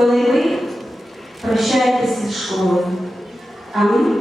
коли ви прощаєтеся з школою, а ми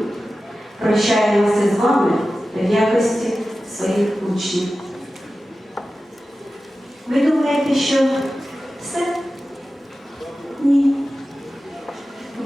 прощаємося з вами в якості своїх учнів. Ви думаєте, що все? Ні.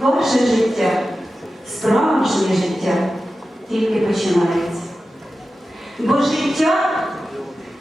Ваше життя, справжнє життя тільки починається. Бо життя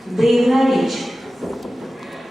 дивна річ.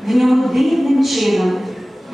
В ньому дивним чином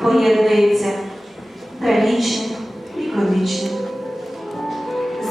поєднується трагічне і комічне.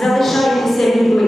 Залишайтеся людьми.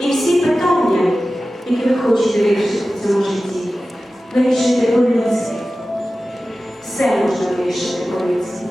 І всі питання, які ви хочете вирішити в цьому житті, вирішити по-людськи. Все можна вирішити по-людськи.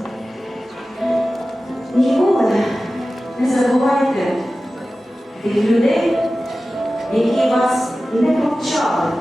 Ніколи не забувайте тих людей, які вас не повчали,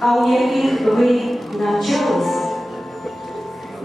а у яких ви навчались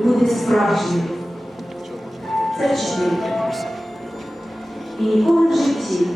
бути справжніми. Це вчитель. І ніколи в житті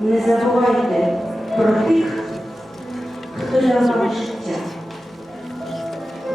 не забувайте про тих, хто дав вам життя.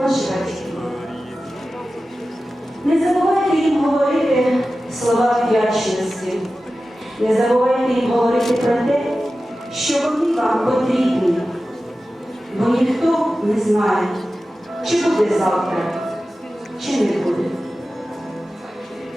Ваші батьки. Не забувайте їм говорити слова вдячності. Не забувайте їм говорити про те, що вони вам потрібні. Бо ніхто не знає, чи буде завтра, чи.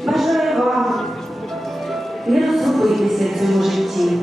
Бажаю вам не розгубитися в цьому житті,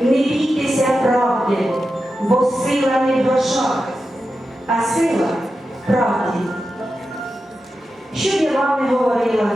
не бійтеся правди, бо сила не в грошах, а сила правді. Що я вам не говорила,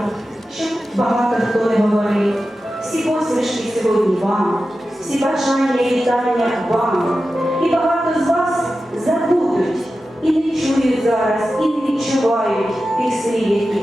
щоб багато хто не говорив, всі посмішки сьогодні вам, всі бажання і вітання вам. І багато з вас забудуть і не чують зараз, і не відчувають тих слів, які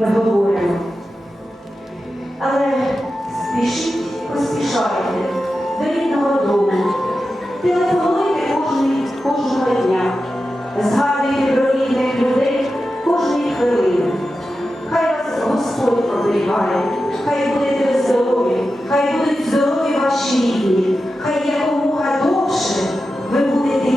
ми говоримо. Але спішіть, поспішайте до рідного дому, телефонуйте кожного дня, згадуйте про рідних людей кожної хвилини. Хай вас Господь оберігає, хай будете здорові, хай будуть здорові ваші рідні, хай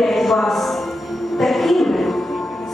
люблять вас такими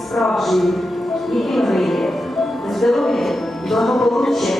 справжніми, якими ви є. Здоров'я, благополуччя,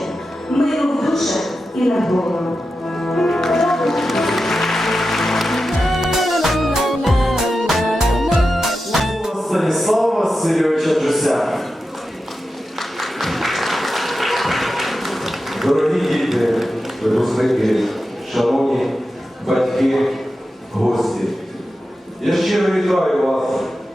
миру в душах і над головами.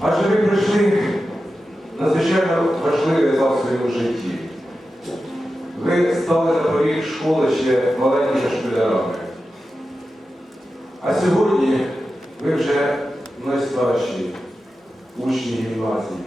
Адже ви пройшли надзвичайно важливий етап в своєму житті. Ви стали на поріг школи ще маленькими школярами. А сьогодні ви вже найстарші учні гімназії,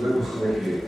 випускники.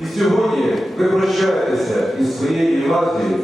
І сьогодні ви прощаєтеся із своєї гімназії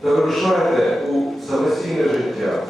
та вирушаєте у самостійне життя.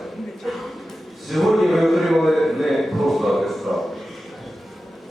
Сьогодні ви отримали не просто атестат.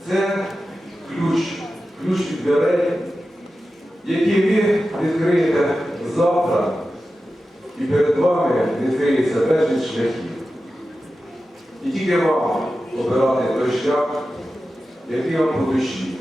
Це ключ, ключ від дверей, які ви відкриєте завтра, і перед вами відкриється безліч шляхів. І тільки вам обирати той шлях, який вам по душі,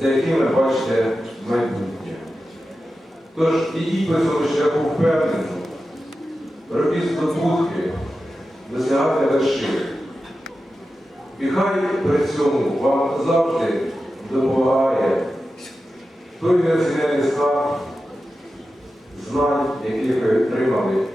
за яким ви бачите майбутнє. Тож ідіть по цьому шляху впевнено, робіть здобутки, досягайте вершин. І хай при цьому вам завжди допомагає той неоцінений склад знань, які ви отримали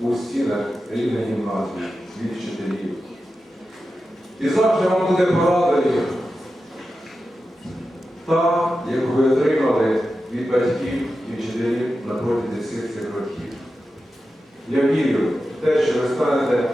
у стінах рідної гімназії від вчителів. І завжди вам буде порадою та, яку ви отримали від батьків і вчителів на протязі всіх цих років. Я вірю в те, що ви станете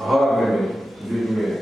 гарними людьми.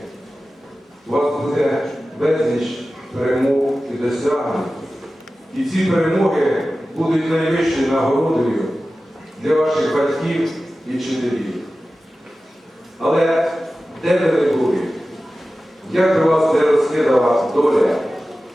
У вас буде безліч перемог і досягнень. І ці перемоги будуть найвищою нагородою для ваших батьків і вчителів. Але де ви були? Як вас не розслідувала доля,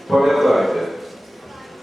пам'ятайте,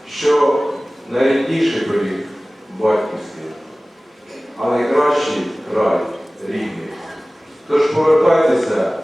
що найрідніший поріг батьківський, а найкращий край рідний. Тож повертайтеся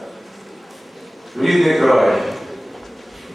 в рідний край,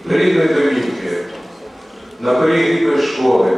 до рідної домівки, на період школи,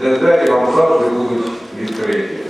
де двері вам завжди будуть відкриті.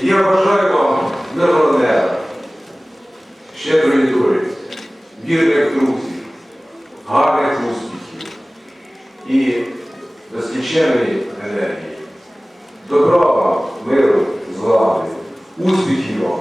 І я бажаю вам мирного неба, щедрої долі, вірних друзів, гарних успіхів і нескінченної енергії. Добра вам, миру, злагоди, успіхів вам.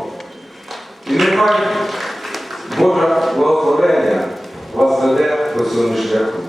І нехай Боже благословення вас веде по цьому шляху.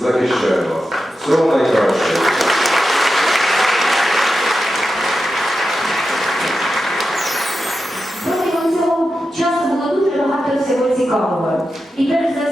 Захищає вас. Всього найкращого. цікавого. І перш за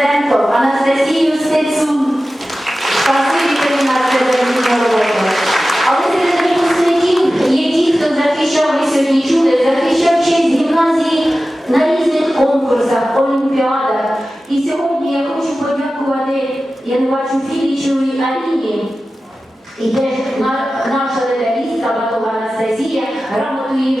Ramotli,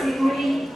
Assim, segurem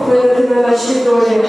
покладену на наші долі.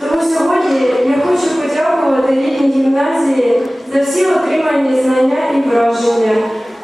Тому сьогодні я хочу подякувати рідній гімназії за всі отримані знання і враження,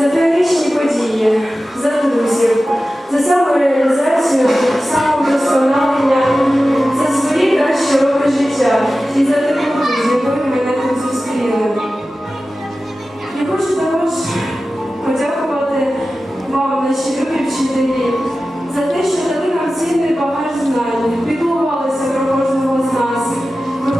за теоричні події, за друзів, за самореалізацію, самовдосконалення.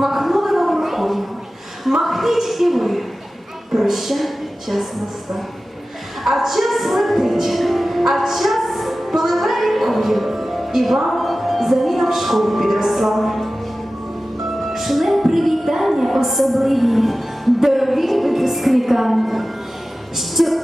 Махнули вам рукою. Махніть і ви. Прощай, час настав. А час летить, а час пливе рікою. І вам заміна в школу підросла. Шлем привітання особливі, дорогі випускникам, щоб,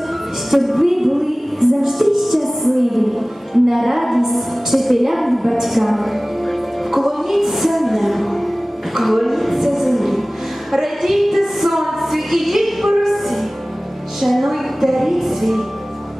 щоб ви були завжди щасливі на радість вчителям і батькам. Клоніться небо клоніться землі, радійте сонцю, ідіть по росі, шануйте рід свій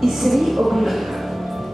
і свій облік,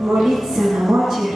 моліться на матір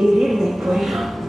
і рідний поріг.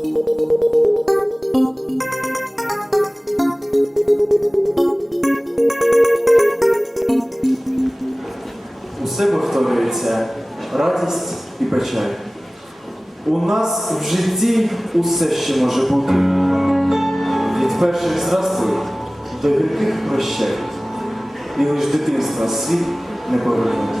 Не повернути.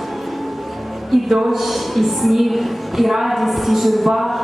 І дощ, і сніг, і радість, і журба.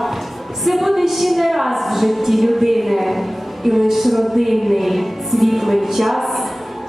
Все буде ще не раз в житті людини, і лиш родинний світлий час,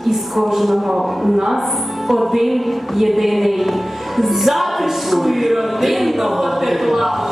із кожного у нас один єдиний затишку і родинного тепла.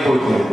Майбутнім.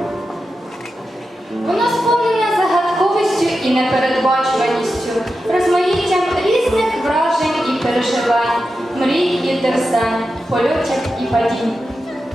Воно сповнене загадковістю і і непередбачуваністю, розмаїттям різних вражень і переживань, мрій і терзань, польотів і падінь.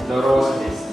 Дорослість.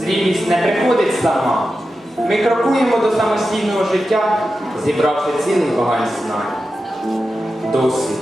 Зрілість не приходить сама. Ми крокуємо до самостійного життя, зібравши цілий вагань знань. Досвід.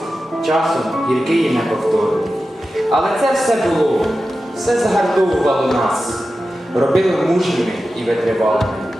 Часом гіркий і неповторний. Але це все було, все загартовувало нас, робило мужніми і витривалими,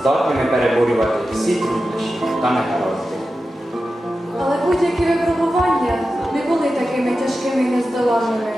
здатними переборювати всі труднощі та негаразди. Але будь-які випробування не були такими тяжкими і нездоланними,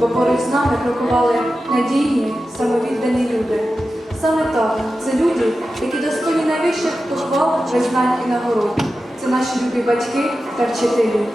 бо поруч з нами крокували надійні, самовіддані люди. Саме так, це люди, які достойні найвищих похвал, визнань і нагород. Це наші любі батьки та вчителі.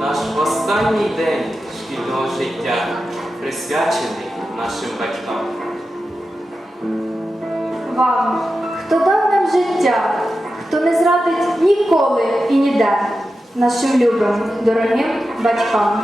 Наш останній день шкільного життя присвячений нашим батькам. Вам, хто дав нам життя, хто не зрадить ніколи і ніде, нашим любим, дорогим батькам.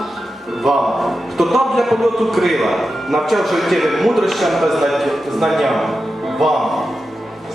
Вам, хто дав для польоту крила, навчав життєвим мудрощам та знанням. Вам,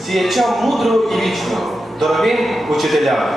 сіячам мудрого і вічного, дорогим учителям.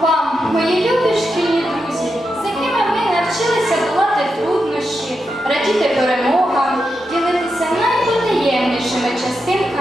Вам, мої любі шкільні друзі, з якими ми навчилися долати труднощі, радіти перемогам,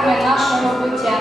частинками нашого буття,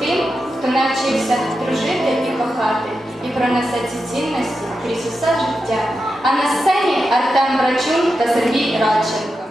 тим, хто навчився дружити і кохати, і пронесе ці цінності крізь усе життя. А на сцені Артем Брачун та Сергій Радченко.